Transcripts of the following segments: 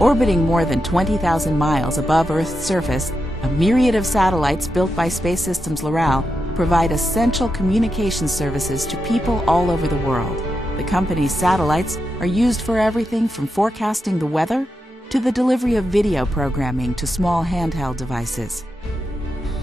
Orbiting more than 20,000 miles above Earth's surface, a myriad of satellites built by Space Systems Loral provide essential communication services to people all over the world. The company's satellites are used for everything from forecasting the weather to the delivery of video programming to small handheld devices.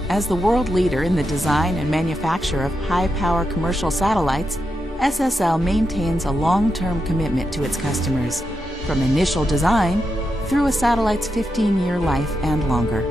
As the world leader in the design and manufacture of high power commercial satellites, SSL maintains a long term commitment to its customers, from initial design through a satellite's 15 year life and longer.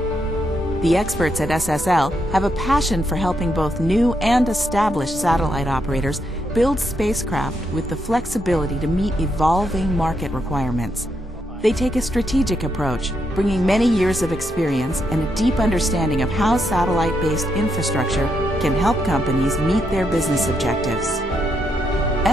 The experts at SSL have a passion for helping both new and established satellite operators build spacecraft with the flexibility to meet evolving market requirements. They take a strategic approach, bringing many years of experience and a deep understanding of how satellite based infrastructure can help companies meet their business objectives.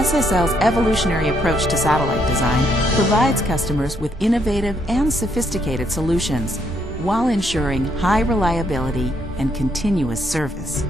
SSL's evolutionary approach to satellite design provides customers with innovative and sophisticated solutions while ensuring high reliability and continuous service.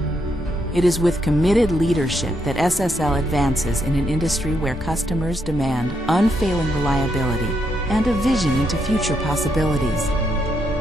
It is with committed leadership that SSL advances in an industry where customers demand unfailing reliability and a vision into future possibilities.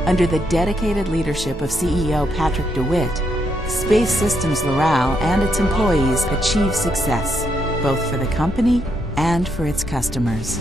Under the dedicated leadership of CEO Patrick DeWitt, Space Systems Loral and its employees achieve success, both for the company and for its customers.